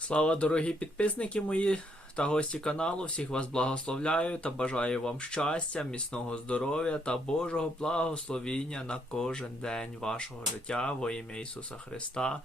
Слава, дорогі підписники мої та гості каналу. Всіх вас благословляю та бажаю вам щастя, міцного здоров'я та Божого благословіння на кожен день вашого життя во ім'я Ісуса Христа.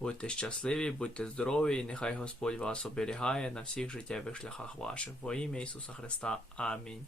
Будьте щасливі, будьте здорові, і нехай Господь вас оберігає на всіх життєвих шляхах ваших. Во ім'я Ісуса Христа. Амінь.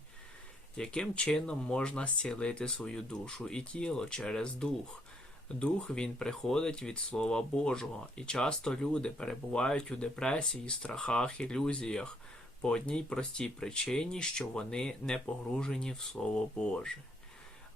Яким чином можна зцілити свою душу і тіло через дух? Дух він приходить від Слова Божого, і часто люди перебувають у депресії, страхах, ілюзіях по одній простій причині, що вони не погружені в Слово Боже.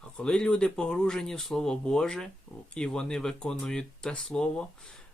А коли люди погружені в Слово Боже і вони виконують те Слово,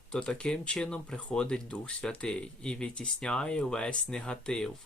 то таким чином приходить Дух Святий і відтісняє весь негатив,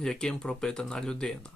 яким пропитана людина.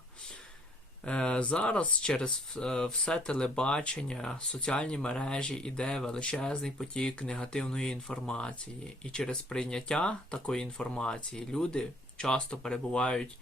Е, Зараз через е, все телебачення, соціальні мережі іде величезний потік негативної інформації, і через прийняття такої інформації люди часто перебувають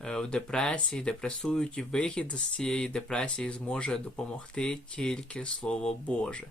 е, в депресії, депресують, і вихід з цієї депресії зможе допомогти тільки Слово Боже.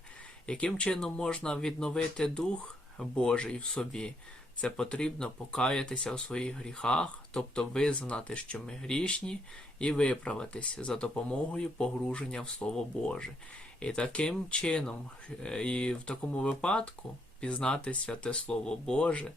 Яким чином можна відновити дух Божий в собі? Це потрібно покаятися у своїх гріхах, тобто визнати, що ми грішні, і виправитись за допомогою погруження в Слово Боже. І таким чином, е, і в такому випадку пізнати святе Слово Боже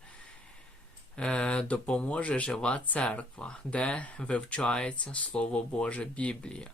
е, допоможе жива церква, де вивчається Слово Боже Біблія.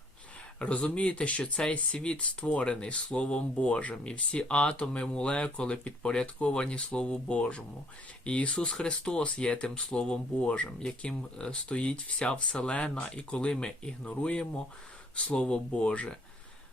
Розумієте, що цей світ створений Словом Божим, і всі атоми, молекули підпорядковані Слову Божому. І Ісус Христос є тим Словом Божим, яким е, стоїть вся Вселена, і коли ми ігноруємо Слово Боже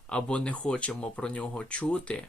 або не хочемо про нього чути,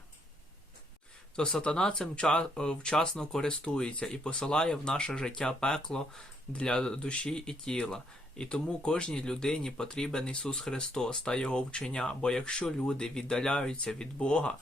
то сатана цим е, вчасно користується і посилає в наше життя пекло для душі і тіла. І тому кожній людині потрібен Ісус Христос та Його вчення, бо якщо люди віддаляються від Бога,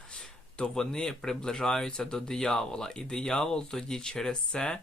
то вони приближаються до диявола. І диявол тоді через це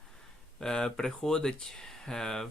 е, приходить, е,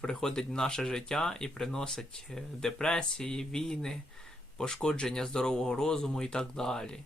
приходить в наше життя і приносить е, депресії, війни, пошкодження здорового розуму і так далі.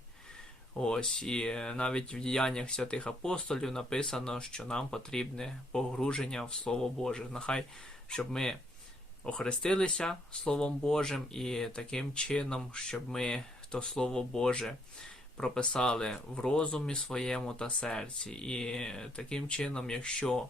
Ось, і е, навіть в діяннях святих апостолів написано, що нам потрібне погруження в Слово Боже. Нехай, щоб ми охрестилися Словом Божим і таким чином, щоб ми то Слово Боже прописали в розумі своєму та серці. І таким чином, якщо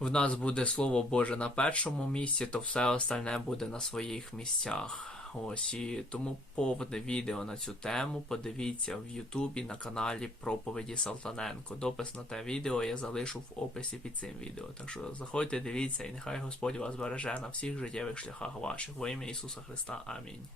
в нас буде Слово Боже на першому місці, то все остальне буде на своїх місцях. Ось і тому повне відео на цю тему подивіться в Ютубі на каналі Проповіді Салтаненко. Допис на те відео я залишу в описі під цим відео. Так що заходьте, дивіться, і нехай Господь вас береже на всіх життєвих шляхах ваших. Во ім'я Ісуса Христа. Амінь.